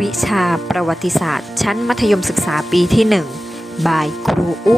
วิชาประวัติศาสตร์ ชั้นมัธยมศึกษาปีที่ 1 บายครูอุ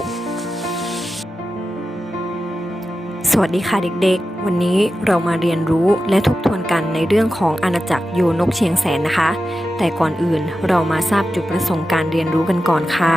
สวัสดีค่ะเด็กๆ วันนี้เรามาเรียนรู้และทบทวนกันในเรื่องของอาณาจักรโยนกเชียงแสนนะคะ แต่ก่อนอื่นเรามาทราบจุดประสงค์การเรียนรู้กันก่อนค่ะ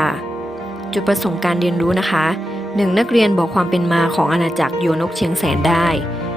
จุดประสงค์การเรียนรู้นะคะ 1. นักเรียนบอกความเป็นมาของอาณาจักรโยนกเชียงแสนได้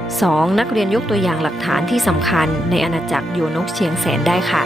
2. นักเรียนยกตัวอย่างหลักฐานที่สำคัญในอาณาจักรโยนกเชียงแสนได้ค่ะ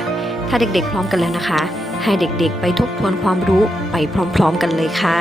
ถ้าเด็กๆ พร้อมกันแล้วนะคะ ให้เด็กๆ ไปทบทวนความรู้ไปพร้อมๆกันเลยค่ะ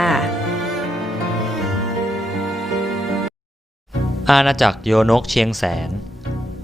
อาณาจักรโยนกเชียงแสน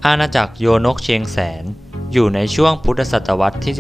อาณาจักรโยนกเชียงแสน อยู่ในช่วงพุทธศตวรรษที่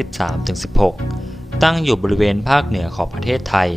13-16 ตั้งอยู่บริเวณภาคเหนือของประเทศไทย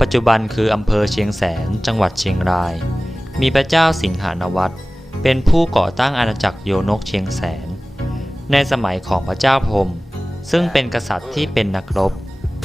ปัจจุบันคืออำเภอเชียงแสน จังหวัดเชียงราย มีพระเจ้าสิงหานวัตรเป็นผู้ก่อตั้งอาณาจักรโยนกเชียงแสน ในสมัยของพระเจ้าพรม ซึ่งเป็นกษัตริย์ที่เป็นนักรบ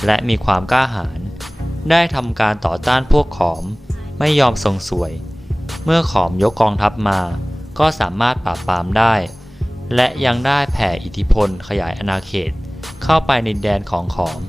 และมีความกล้าหาญได้ทำการต่อต้านพวกขอม ไม่ยอมทรงสวย เมื่อขอมยกกองทัพมา ก็สามารถปราบปรามได้ และยังได้แผ่อิทธิพลขยายอาณาเขต เข้าไปในแดนของขอม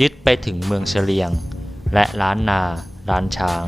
ยึดไปถึงเมืองเฉลียง และล้านนาล้านช้าง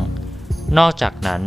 นอกจากนั้น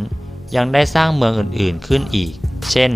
ยังได้สร้างเมืองอื่นๆขึ้นอีก เช่น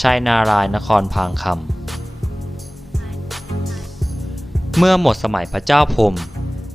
ชัยนารายนครพางคำ เมื่อหมดสมัยพระเจ้าพม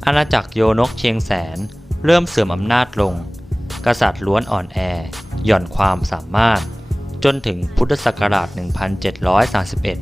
อาณาจักรโยนกเชียงแสน เริ่มเสื่อมอำนาจลง กษัตริย์ล้วนอ่อนแอ หย่อนความสามารถ จนถึงพุทธศักราช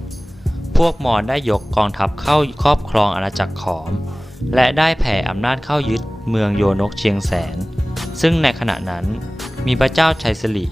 1731 พวกมอญได้ยกกองทัพเข้าครอบครองอาณาจักรขอม และได้แผ่อำนาจเข้ายึดเมืองโยนกเชียงแสน ซึ่งในขณะนั้นมีพระเจ้าชัยสิริ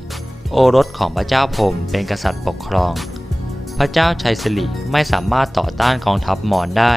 โอรสของพระเจ้าพมเป็นกษัตริย์ปกครอง พระเจ้าชัยสิริไม่สามารถต่อต้านกองทัพมอญได้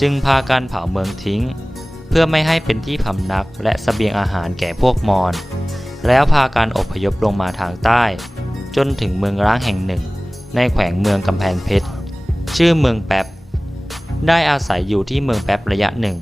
จึงพากันเผาเมืองทิ้ง เพื่อไม่ให้เป็นที่พำนักและสเสบียงอาหารแก่พวกมอญแล้วพาการอพยพลงมาทางใต้ จนถึงเมืองร้างแห่งหนึ่ง ในแขวงเมืองกำแพงเพชร ชื่อเมืองแป๊บ ได้อาศัยอยู่ที่เมืองแป๊บระยะหนึ่ง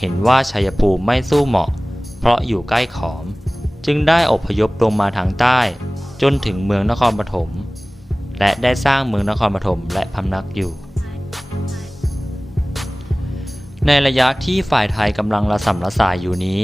เห็นว่าชัยภูมิไม่สู้เหมาะ เพราะอยู่ใกล้ขอม จึงได้อพยพลงมาทางใต้ จนถึงเมืองนครปฐม และได้สร้างเมืองนครปฐมและพำนักอยู่ ในระยะที่ฝ่ายไทยกำลังระสำระสายอยู่นี้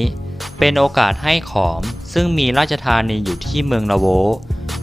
เป็นโอกาสให้ขอมซึ่งมีราชธานีอยู่ที่เมืองละโว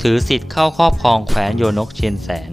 ถือสิทธิ์เข้าครอบครองแคว้นโยนกเชียนแสน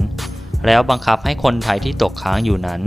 แล้วบังคับให้คนไทยที่ตกค้างอยู่นั้น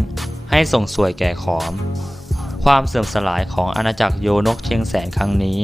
ให้ส่งสวยแก่ขอม ความเสื่อมสลายของอาณาจักรโยนกเชียงแสนครั้งนี้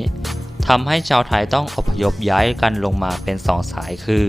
ทำให้ชาวไทยต้องอพยพย้ายกันลงมาเป็นสองสายคือ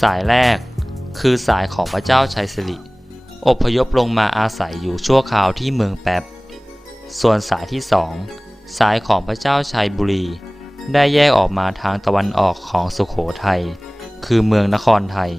สายแรก คือสายของพระเจ้าชัยสิริอพยพลงมาอาศัยอยู่ชั่วคราวที่เมืองแป๊บส่วนสายที่สองสายของพระเจ้าชัยบุรี ได้แยกออกมาทางตะวันออกของสุขโขทัย คือเมืองนครไทย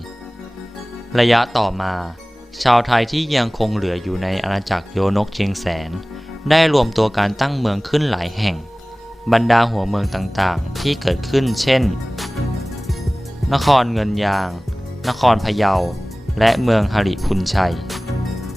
ระยะต่อมา ชาวไทยที่ยังคงเหลืออยู่ในอาณาจักรโยนกเชียงแสน ได้รวมตัวการตั้งเมืองขึ้นหลายแห่ง บรรดาหัวเมืองต่างๆ ที่เกิดขึ้นเช่น นครเงินยาง นครพะเยา และเมืองหริพุนชัย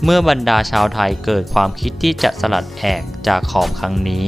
เมื่อบรรดาชาวไทยเกิดความคิดที่จะสลัดแอกจากขอมครั้งนี้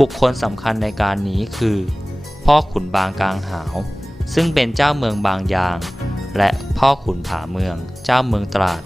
บุคคลสำคัญในการนี้คือ พ่อขุนบางกลางหาว ซึ่งเป็นเจ้าเมืองบางยาง และพ่อขุนผาเมือง เจ้าเมืองตราด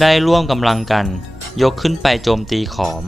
ได้ร่วมกำลังกัน ยกขึ้นไปโจมตีขอม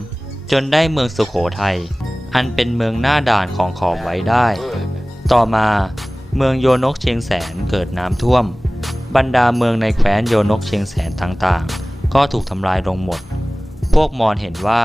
จนได้เมืองสุขโขทัยอันเป็นเมืองหน้าด่านของขอมไว้ได้ ต่อมา เมืองโยนกเชียงแสนเกิดน้ำท่วม บรรดาเมืองในแคว้นโยนกเชียงแสนต่างๆ ก็ถูกทำลายลงหมด พวกมอญเห็นว่า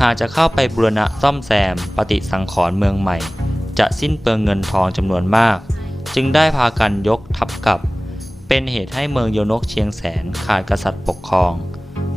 หากจะเข้าไปบูรณะซ่อมแซมปฏิสังขรณ์เมืองใหม่ จะสิ้นเปลืองเงินทองจำนวนมาก จึงได้พากันยกทัพกลับ เป็นเหตุให้เมืองโยนกเชียงแสนขาดกษัตริย์ปกครอง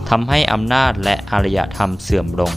ทำให้อำนาจและอารยธรรมเสื่อมลง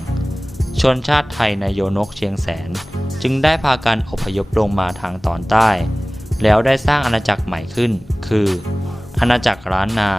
ชนชาติไทยในโยนกเชียงแสน จึงได้พากันอพยพลงมาทางตอนใต้ แล้วได้สร้างอาณาจักรใหม่ขึ้น คืออาณาจักรล้านนา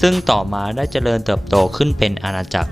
ซึ่งต่อมาได้เจริญเติบโตขึ้นเป็นอาณาจักร